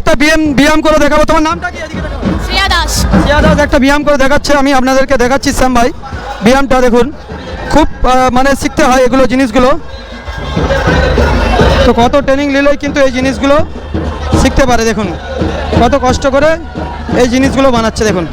একটা ব্যায়াম ব্যায়াম করে দেখাবো। তোমার নামটা কি? শ্রেয়া দাস। শ্রেয়া দাস একটা ব্যায়াম করে দেখাচ্ছে আমি আপনাদেরকে দেখাচ্ছি শ্যাম ভাই। ব্যায়ামটা দেখুন। খুব মানে শিখতে হয় এগুলো জিনিসগুলো। তো কত ট্রেনিং নিলেই কিন্তু এই জিনিসগুলো শিখতে পারে দেখুন। কত কষ্ট করে এই জিনিসগুলো বানাচ্ছে দেখুন।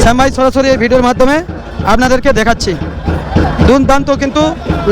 শ্যাম ভাই সরাসরি এই ভিডিওর মাধ্যমে আপনাদেরকে দেখাচ্ছি। দুর্দান্ত কিন্তু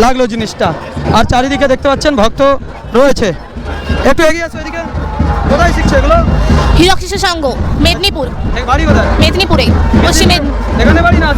লাগল জিনিসটা। আর চারিদিকে দেখতে পাচ্ছেন ভক্ত রয়েছে। একটু এগিয়ে আসো এদিকে। কোথায় শিখছে এগুলো? হীরক শিশু সংঘ মেদিনীপুর। বাড়ি কোথায়? মেদিনীপুরে পশ্চিম এখানে বাড়ি না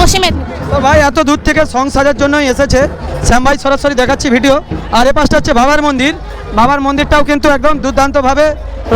পশ্চিম মেদিনীপুর? তো ভাই এত দূর থেকে সং সাজার জন্যই এসেছে। শ্যাম ভাই সরাসরি দেখাচ্ছি ভিডিও। আর এ পাশটা হচ্ছে বাবার মন্দির। বাবার মন্দিরটাও কিন্তু একদম দুর্দান্তভাবে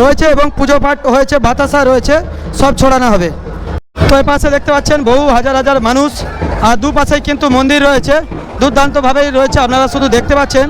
রয়েছে এবং পুজো পাঠ হয়েছে বাতাসা রয়েছে সব ছড়ানো হবে। তো এ পাশে দেখতে পাচ্ছেন বহু হাজার হাজার মানুষ। আর দুপাশেই কিন্তু মন্দির রয়েছে। দুর্দান্তভাবেই রয়েছে আপনারা শুধু দেখতে পাচ্ছেন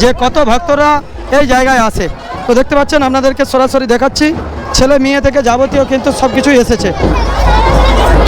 যে কত ভক্তরা এই জায়গায় আসে। তো দেখতে পাচ্ছেন আপনাদেরকে সরাসরি দেখাচ্ছি। ছেলে মেয়ে থেকে যাবতীয় কিন্তু সব কিছুই এসেছে।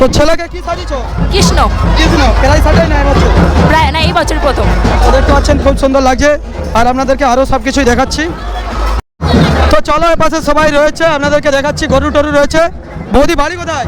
তো ছেলেকে কি সাজিয়েছো কৃষ্ণ। কৃষ্ণ প্রায় সাজাই না এবছর? প্রায় না এই বছর প্রথম। তো দেখতে পাচ্ছেন খুব সুন্দর লাগছে। আর আপনাদেরকে আরও সব কিছুই দেখাচ্ছি। তো চলো পাশে সবাই রয়েছে আপনাদেরকে দেখাচ্ছি গরু টরু রয়েছে। বৌদি বাড়ি কোথায়?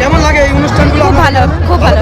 কেমন লাগে এই অনুষ্ঠানগুলো? খুব ভালো খুব ভালো।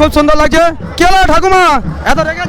খুব সুন্দর লাগছে। কে হলো ঠাকুমা? এত রেগে?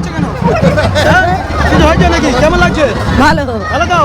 কিছু হয়েছে নাকি? কেমন লাগছে? ভালো। ভালো তো?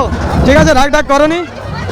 ঠিক আছে রাগ ডাক করনি।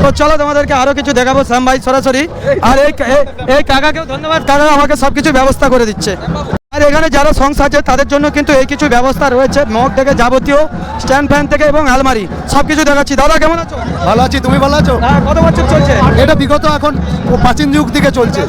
তো চলো তোমাদেরকে আরও কিছু দেখাবো শ্যাম ভাই সরাসরি। আর এই কাকাকেও ধন্যবাদ। কাকা আমাকে সবকিছু ব্যবস্থা করে দিচ্ছে। আর এখানে যারা সংস্থা আছে তাদের জন্য কিন্তু এই কিছু ব্যবস্থা রয়েছে। মগ থেকে যাবতীয় স্ট্যান্ড ফ্যান থেকে এবং আলমারি। সব কিছু দেখাচ্ছি। দাদা কেমন আছো? ভালো আছি তুমি ভালো আছো? হ্যাঁ, কত বছর চলছে? এটা বিগত এখন প্রাচীন যুগ থেকে চলছে।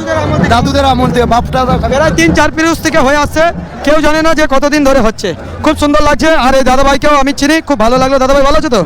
দাদুদের আমল থেকে। বাপটা প্রায় তিন চার পিরুষ থেকে হয়ে আসছে। কেউ জানে না যে কতদিন ধরে হচ্ছে। খুব সুন্দর লাগছে। আর এই দাদাভাইকেও আমি চিনি। খুব ভালো লাগল। দাদাভাই ভালো আছো তো?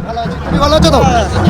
ভালো আছো। তো?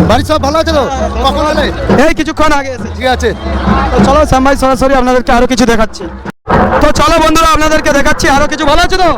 বাড়ির সব ভালো আছে তো? কখন এই কিছুক্ষণ আগে ঠিক আছে। চলো শ্যাম ভাই সরাসরি আপনাদেরকে আরও কিছু দেখাচ্ছি। তো চলো বন্ধুরা, আপনাদেরকে দেখাচ্ছি। আরও কিছু ভালো আছে তো?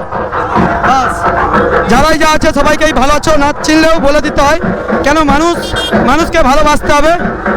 যারাই যা আছে, সবাইকেই ভালো আছো। না চিনলেও বলে দিতে হয়। কেন মানুষ, মানুষকে ভালোবাসতে হবে?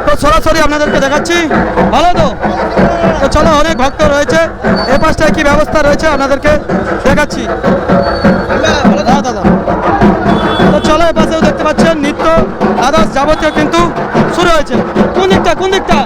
তো সরাসরি আপনাদেরকে দেখাচ্ছি। ভালো তো? তো চলো, অনেক ভক্ত রয়েছে। এ পাশটায় কি ব্যবস্থা রয়েছে আপনাদেরকে দেখাচ্ছি। দাদা। তো চলো, এ পাশেও দেখতে পাচ্ছেন, নিত্য আদার্স যাবতীয় কিন্তু শুরু হয়েছে। কোন দিকটা কোন দিকটা?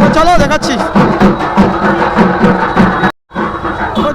তো চলো, দেখাচ্ছি।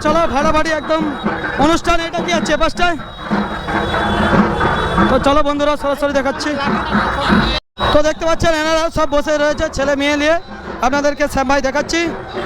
চলো ভাড়া বাড়ি একদম। অনুষ্ঠান এটা কি আছে পাঁচটায় তো চলো বন্ধুরা সরাসরি দেখাচ্ছি। তো দেখতে পাচ্ছেন এনারা সব বসে রয়েছে ছেলে মেয়ে নিয়ে। আপনাদেরকে শ্যাম ভাই দেখাচ্ছি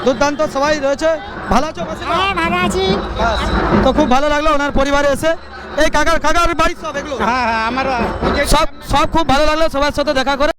দুর্দান্ত সবাই রয়েছে। ভালো আছো হ্যাঁ ভালো আছি। তো খুব ভালো লাগল ওনার পরিবারে এসে। এই কাকার কাকার বাড়ি সব এগুলো? হ্যাঁ আমার সব সব খুব ভালো লাগল সবার সাথে দেখা করে।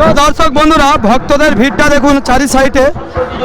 তো দর্শক বন্ধুরা, ভক্তদের ভিড়টা দেখুন চারি সাইডে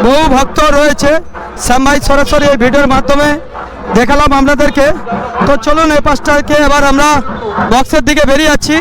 বহু ভক্ত রয়েছে। শ্যামভাই সরাসরি এই ভিডিওর মাধ্যমে দেখালাম আপনাদেরকে। তো চলুন এই পাশটাকে এবার আমরা বক্সের দিকে বেরিয়ে যাচ্ছি।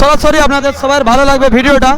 সরাসরি আপনাদের সবার ভালো লাগবে ভিডিওটা।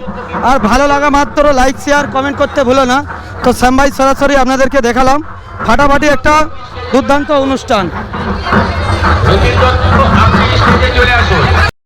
আর ভালো লাগা মাত্র লাইক, শেয়ার, কমেন্ট করতে ভুলো না। তো শ্যামভাই সরাসরি আপনাদেরকে দেখালাম। ফাটাফাটি একটা দুর্দান্ত অনুষ্ঠান।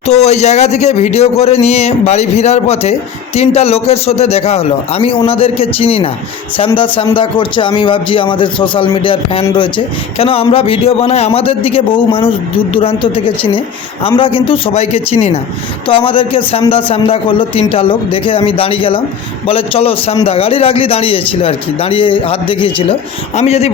তো ওই জায়গা থেকে ভিডিও করে নিয়ে বাড়ি ফেরার পথে তিনটা লোকের সাথে দেখা হলো। আমি ওনাদেরকে চিনি না। শ্যামদা শ্যামদা করছে, আমি ভাবছি আমাদের সোশ্যাল মিডিয়ার ফ্যান রয়েছে। কেন আমরা ভিডিও বানাই, আমাদের দিকে বহু মানুষ দূর দূরান্ত থেকে চিনে। আমরা কিন্তু সবাইকে চিনি না। তো আমাদেরকে শ্যামদা শ্যামদা করল তিনটা লোক। দেখে আমি দাঁড়িয়ে গেলাম। বলে, চলো শ্যামদা গাড়ি রাখলি দাঁড়িয়েছিল আর কি, দাঁড়িয়ে হাত দেখিয়েছিল। আমি যদি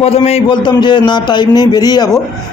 প্রথমেই বলতাম যে, না টাইম নেই, বেরিয়ে যাব।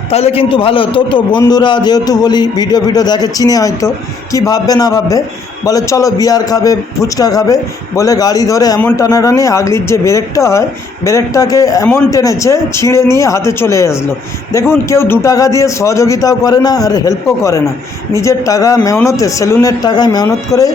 তাহলে কিন্তু ভালো হতো। তো বন্ধুরা, যেহেতু বলি ভিডিও ভিডিও দেখে চিনে হয়তো। কি ভাববে না ভাববে? বলে, চলো, বিয়ার খাবে, ফুচকা খাবে। বলে, গাড়ি ধরে এমন টানাটানি আগলির যে ব্রেকটা হয়, ব্রেকটাকে এমন টেনেছে, ছিঁড়ে নিয়ে হাতে চলে আসলো। দেখুন, কেউ দু টাকা দিয়ে সহযোগিতাও করে না, আর হেল্পও করে না। নিজের টাকা মেহনতে, সেলুনের টাকায় মেহনত করে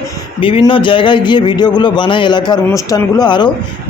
বিভিন্ন জায়গায় গিয়ে ভিডিওগুলো বানায় এলাকার অনুষ্ঠানগুলো আরও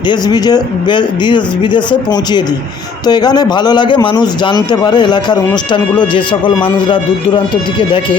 দেশ বিজে দেশ বিদেশে পৌঁছিয়ে দিই। তো এখানে ভালো লাগে মানুষ জানতে পারে, এলাকার অনুষ্ঠানগুলো যে সকল মানুষরা দূর দূরান্ত থেকে দেখে।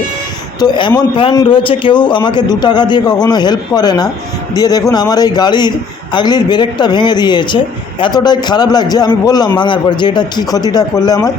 তো এমন ফ্যান রয়েছে, কেউ আমাকে দু টাকা দিয়ে কখনো হেল্প করে না। দিয়ে দেখুন, আমার এই গাড়ির আগলির ব্রেকটা ভেঙে দিয়েছে। এতটাই খারাপ লাগছে, আমি বললাম ভাঙার পর যে এটা কী ক্ষতিটা করলে আমার?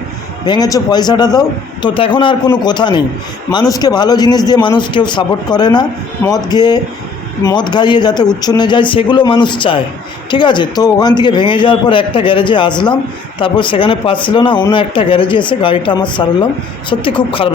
ভেঙেছো, পয়সাটা দাও। তো তখন আর কোনো কথা নেই। মানুষকে ভালো জিনিস দিয়ে মানুষ কেউ সাপোর্ট করে না। মদ খেয়ে মদ খাইয়ে যাতে উচ্ছন্নে যায়, সেগুলো মানুষ চায়। ঠিক আছে? তো ওখান থেকে ভেঙে যাওয়ার পর একটা গ্যারেজে আসলাম। তারপর সেখানে পাচ্ছিল না, অন্য একটা গ্যারেজে এসে গাড়িটা আমার সারলাম। সত্যি খুব খারাপ